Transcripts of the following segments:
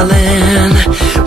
darling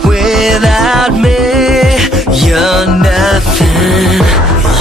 Without me, you're nothing.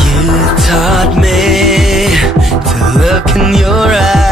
You taught me to look in your eyes